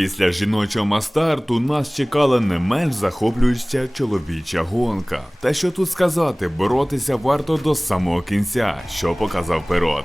Після жіночого мастарту нас чекала не менш захоплююча чоловіча гонка. Та що тут сказати, боротися варто до самого кінця, що показав Перот.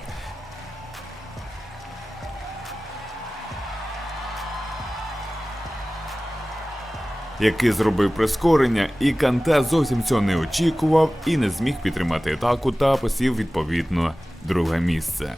який зробив прискорення, і Канте зовсім цього не очікував і не зміг підтримати атаку та посів відповідно друге місце.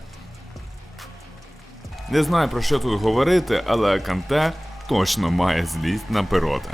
Не знаю про що тут говорити, але Канте точно має злість на пирота.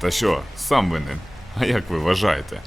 Та що, сам винен, а як ви вважаєте?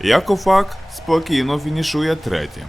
Якофак спокійно фінішує третім,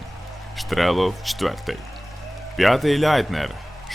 Штрелов четвертий, п'ятий Ляйтнер,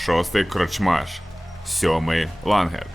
шостий Крочмаш, сьомий Лангер.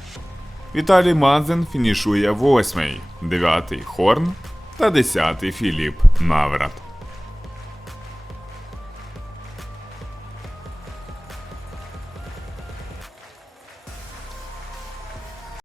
Віталій Мадзен фінішує восьмий, дев'ятий Хорн та десятий Філіп Наврат.